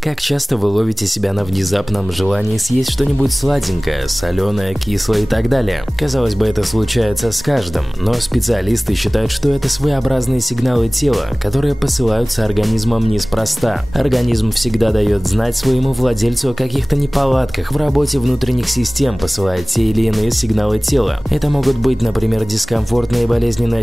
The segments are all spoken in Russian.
Как часто вы ловите себя на внезапном желании съесть что-нибудь сладенькое, соленое, кислое и так далее? Казалось бы, это случается с каждым, но специалисты считают, что это своеобразные сигналы тела, которые посылаются организмом неспроста. Организм всегда дает знать своему владельцу о каких-то неполадках в работе внутренних систем, посылая те или иные сигналы тела. Это могут быть, например, дискомфортные болезненные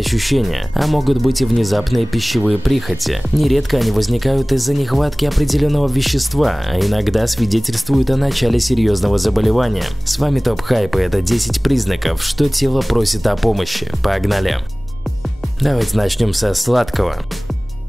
ощущения, а могут быть и внезапные пищевые прихоти. Нередко они возникают из-за нехватки определенного вещества вещества, а иногда свидетельствуют о начале серьезного заболевания. С вами Топ Хайп и это 10 признаков, что тело просит о помощи. Погнали! Давайте начнем со сладкого.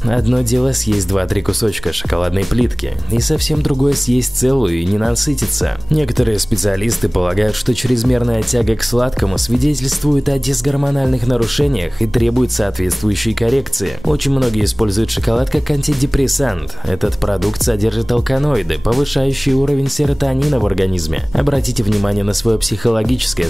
Одно дело съесть 2-3 кусочка шоколадной плитки, и совсем другое съесть целую и не насытиться. Некоторые специалисты полагают, что чрезмерная тяга к сладкому свидетельствует о дисгормональных нарушениях и требует соответствующей коррекции. Очень многие используют шоколад как антидепрессант. Этот продукт содержит алканоиды, повышающие уровень серотонина в организме. Обратите внимание на свое психологическое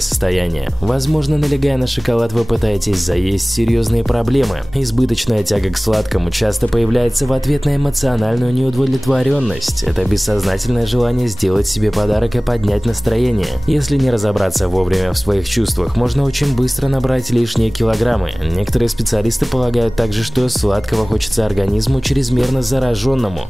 состояние. Возможно, налегая на шоколад, вы пытаетесь заесть серьезные проблемы. Избыточная тяга к сладкому часто появляется в ответ на эмоциональную неудовлетворенность. Это бессознательное желание сделать себе подарок и поднять настроение. Если не разобраться вовремя в своих чувствах, можно очень быстро набрать лишние килограммы. Некоторые специалисты полагают также, что сладкого хочется организму чрезмерно зараженному.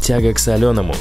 Тяга к соленому.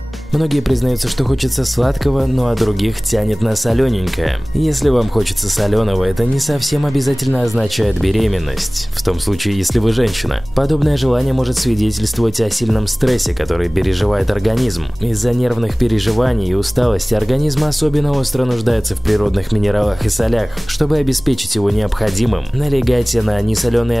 Многие признаются, что хочется сладкого, но а других тянет на солененькое. Если вам хочется соленого, это не совсем обязательно означает беременность, в том случае, если вы женщина. Подобное желание может свидетельствовать о сильном стрессе, который переживает организм. Из-за нервных переживаний и усталости организм особенно остро нуждается в природных минералах и солях. Чтобы обеспечить его необходимым, налегайте на несоленые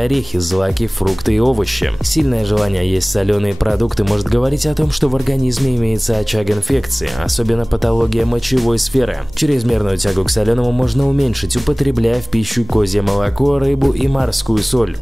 орехи, злаки, фрукты и овощи. Сильное желание есть соленые продукты может говорить о том, что в организме имеется очаг инфекции, особенно патология мочевой сферы. Чрезмерную тягу к соленому можно уменьшить, употребляя в пищу козье молоко, рыбу и морскую соль.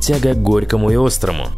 Тяга к горькому и острому.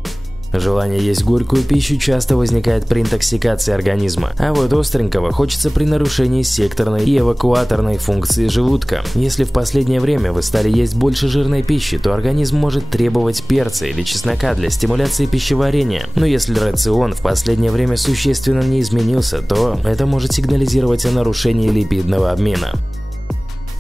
Желание есть горькую пищу часто возникает при интоксикации организма, а вот остренького хочется при нарушении секторной и эвакуаторной функции желудка. Если в последнее время вы стали есть больше жирной пищи, то организм может требовать перца или чеснока для стимуляции пищеварения. Но если рацион в последнее время существенно не изменился, то это может сигнализировать о нарушении липидного обмена.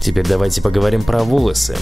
Теперь давайте поговорим про волосы.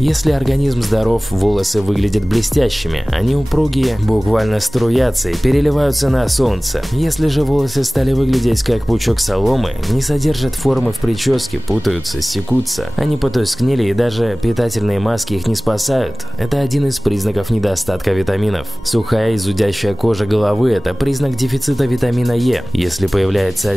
Если организм здоров, волосы выглядят блестящими, они упругие, буквально струятся и переливаются на солнце. Если же волосы стали выглядеть как пучок соломы, не содержат формы в прическе, путаются, секутся, они потускнели и даже питательные маски их не спасают, это один из признаков недостатка витаминов. Сухая и зудящая кожа головы – это признак дефицита витамина Е. Если появляется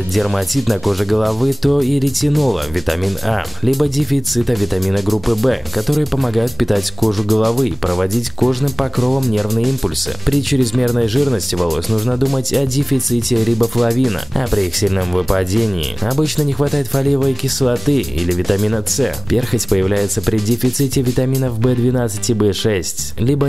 дерматит на коже головы, то и ретинола, витамин А, либо дефицита витамина группы В, который помогают питать кожу головы и проводить кожным покровом нервные импульсы. При чрезмерной жирности волос нужно думать о дефиците рибофлавина, а при их сильном выпадении обычно не хватает фолиевой кислоты или витамина С. Перхоть появляется при дефиците витаминов В12 и В6, либо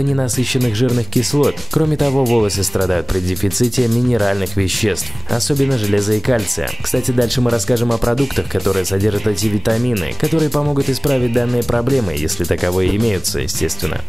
ненасыщенных жирных кислот. Кроме того, волосы страдают при дефиците минеральных веществ, особенно железа и кальция. Кстати, дальше мы расскажем о продуктах, которые содержат эти витамины, которые помогут исправить данные проблемы, если так таковые имеются, естественно.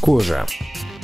Кожа.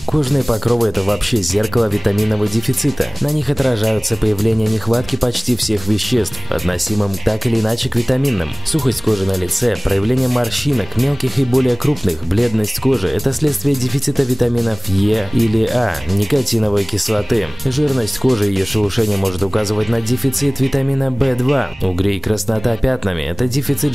Кожные покровы – это вообще зеркало витаминного дефицита. На них отражаются появление нехватки почти всех веществ, относимым так или иначе к витаминным. Сухость кожи на лице, проявление морщинок, мелких и более крупных, бледность кожи – это следствие дефицита витаминов Е или А, никотиновой кислоты. Жирность кожи и ее шелушение может указывать на дефицит витамина В2. Угри и краснота пятнами – это дефицит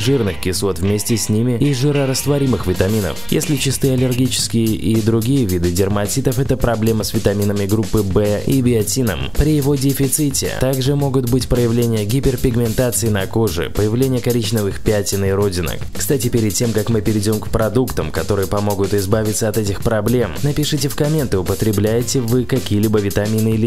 жирных кислот вместе с ними и жирорастворимых витаминов. Если чистые аллергические и другие виды дерматита дерматитов – это проблема с витаминами группы В и биотином. При его дефиците также могут быть проявления гиперпигментации на коже, появление коричневых пятен и родинок. Кстати, перед тем, как мы перейдем к продуктам, которые помогут избавиться от этих проблем, напишите в комменты, употребляете вы какие-либо витамины или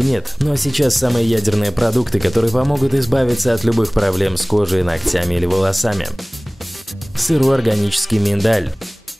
нет. Ну а сейчас самые ядерные продукты, которые помогут избавиться от любых проблем с кожей, ногтями или волосами. Сырой органический миндаль.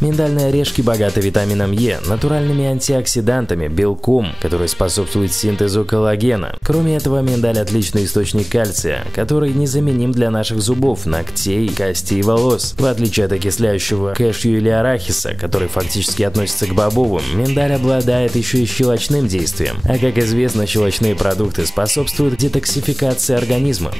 Миндальные орешки богаты витамином Е, натуральными антиоксидантами, белком, который способствует синтезу коллагена. Кроме этого, миндаль отличный источник кальция, который незаменим для наших зубов, ногтей, костей и волос. В отличие от окисляющего кэшью или арахиса, который фактически относится к бобовым, миндаль обладает еще и щелочным действием. А как известно, щелочные продукты способствуют детоксификации организма,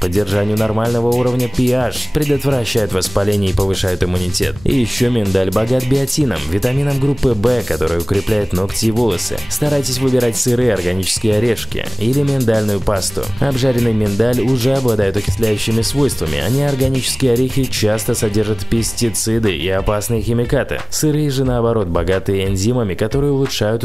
поддержанию нормального уровня pH, предотвращают воспаление и повышают иммунитет. И еще миндаль богат биотином, витамином группы В, который укрепляет ногти и волосы. Старайтесь выбирать сырые органические орешки или миндальную пасту. Обжаренный миндаль уже обладает окисляющими свойствами, а неорганические орехи часто содержат пестициды и опасные химикаты. Сырые же наоборот богаты энзимами, которые улучшают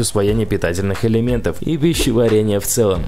усвоение питательных элементов и пищеварение в целом.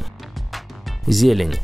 Зелень.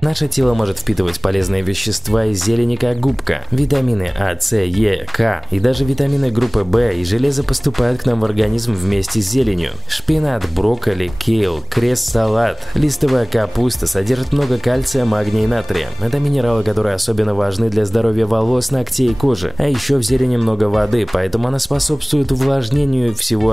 Наше тело может впитывать полезные вещества из зелени как губка. Витамины А, С, Е, К и даже витамины группы В и железо поступают к нам в организм вместе с зеленью. Шпинат, брокколи, кейл, крест-салат, листовая капуста содержат много кальция, магния и натрия. Это минералы, которые особенно важны для здоровья волос, ногтей и кожи. А еще в зелени много воды, поэтому она способствует увлажнению всего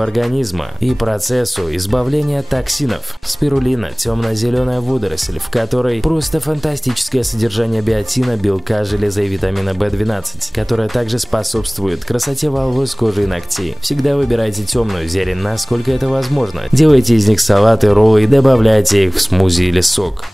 организма и процессу избавления от токсинов. Спирулина – темно-зеленая водоросль, в которой просто это фантастическое содержание биотина, белка, железа и витамина В12, которое также способствует красоте волос, кожи и ногтей. Всегда выбирайте темную зелень, насколько это возможно. Делайте из них салаты, роллы и добавляйте их в смузи или сок.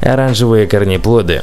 Оранжевые корнеплоды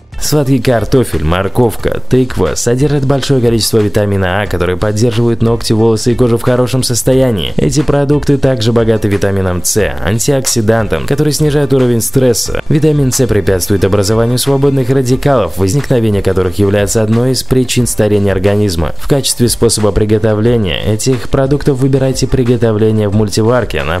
Сладкий картофель, морковка, тыква содержат большое количество витамина А, который поддерживает ногти, волосы и кожу в хорошем состоянии. Эти продукты также богаты витамином С, антиоксидантом, который снижает уровень стресса. Витамин С препятствует образованию свободных радикалов, возникновение которых является одной из причин старения организма. В качестве способа приготовления этих продуктов выбирайте приготовление в мультиварке, на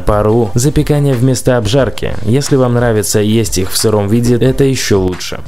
пару, запекание вместо обжарки. Если вам нравится есть их в сыром виде, это еще лучше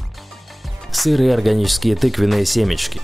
сырые органические тыквенные семечки.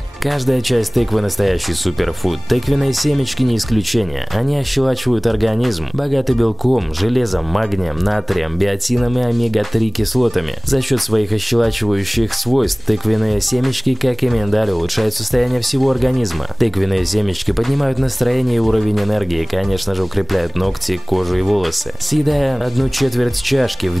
Каждая часть тыквы настоящий суперфуд. Тыквенные семечки не исключение. Они ощелачивают организм, богаты белком, железом, магнием, натрием, биотином и омега-3 кислотами. За счет своих ощелачивающих свойств тыквенные семечки, как и миндаль, улучшают состояние всего организма. Тыквенные семечки поднимают настроение и уровень энергии, и, конечно же, укрепляют ногти, кожу и волосы. Съедая одну четверть чашки в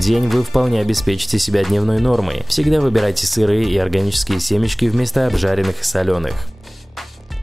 день, вы вполне обеспечите себя дневной нормой. Всегда выбирайте сырые и органические семечки вместо обжаренных и соленых соленых.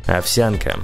Овсянка.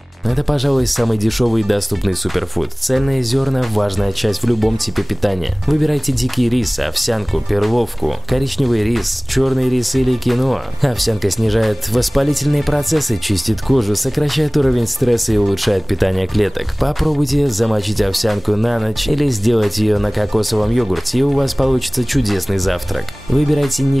Это, пожалуй, самый дешевый и доступный суперфуд. Цельные зерна – важная часть в любом типе питания. Выбирайте дикий рис, овсянку, перловку, коричневый рис, черный рис или киноа. Овсянка снижает воспалительные процессы, чистит кожу, сокращает уровень стресса и улучшает питание клеток. Попробуйте замочить овсянку на ночь или сделать ее на кокосовом йогурте, и у вас получится чудесный завтрак. Выбирайте не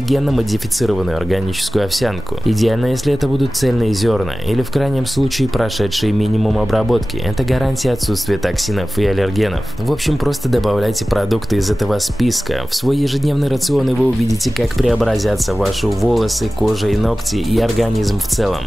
генно-модифицированную органическую овсянку. Идеально, если это будут цельные зерна или в крайнем случае прошедшие высший минимум обработки. Это гарантия отсутствия токсинов и аллергенов. В общем, просто добавляйте продукты из этого списка. В свой ежедневный рацион и вы увидите, как преобразятся ваши волосы, кожа и ногти и организм в целом.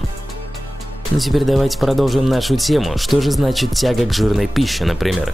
Ну теперь давайте продолжим нашу тему. Что же значит тяга к жирной пище, например?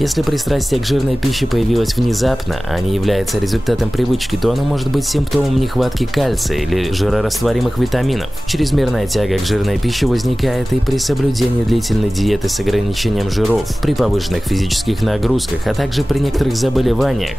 Если пристрастие к жирной пище появилось внезапно, а не является результатом привычки, то оно может быть симптомом нехватки кальция или жирорастворимых витаминов. Чрезмерная тяга к жирной пище возникает и при соблюдении длительной диеты с ограничением жиров, при повышенных физических нагрузках, а также при некоторых заболеваниях.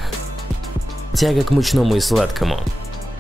Тяга к мучному и сладкому.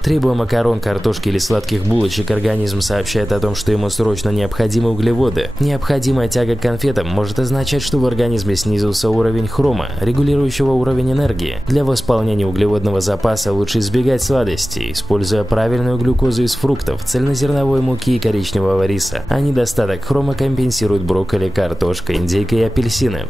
Требуя макарон, картошки или сладких булочек, организм сообщает о том, что ему срочно необходимы углеводы. Необходимая тяга к конфетам может означать, что в организме снизился уровень хрома, регулирующего уровень энергии. Для восполнения углеводного запаса лучше избегать сладостей, используя правильную глюкозу из фруктов, цельнозерновой муки и коричневого риса. А недостаток хрома компенсируют брокколи, картошка, индейка и апельсины.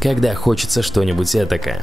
Когда хочется что-нибудь этакое.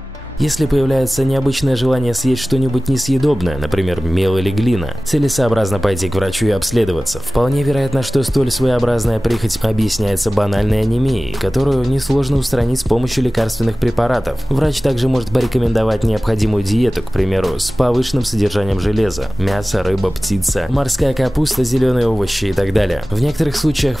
Если появляется необычное желание съесть что-нибудь несъедобное, например, мел или глина, целесообразно пойти к врачу и обследоваться. Вполне вероятно, что столь своеобразная прихоть объясняется банальной анемией, которую несложно устранить с помощью лекарственных препаратов. Врач также может порекомендовать необходимую диету, к примеру, с повышенным содержанием железа, мясо, рыба, птица, морская капуста, зеленые овощи и так далее. В некоторых случаях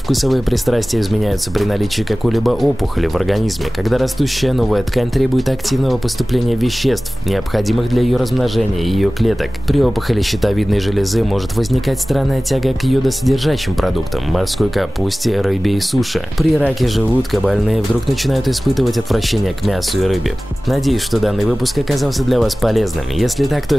вкусовые пристрастия изменяются при наличии какой-либо опухоли в организме, когда растущая новая ткань требует активного поступления поступления веществ, необходимых для ее размножения и ее клеток. При опухоли щитовидной железы может возникать странная тяга к йодосодержащим продуктам – морской капусте, рыбе и суше. При раке желудка больные вдруг начинают испытывать отвращение к мясу и рыбе. Надеюсь, что данный выпуск оказался для вас полезным. Если так, то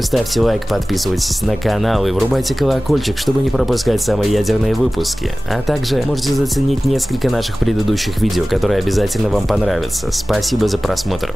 ставьте лайк, подписывайтесь на канал и врубайте колокольчик, чтобы не пропускать самые ядерные выпуски. А также можете заценить несколько наших предыдущих видео, которые обязательно вам понравятся. Спасибо за просмотр.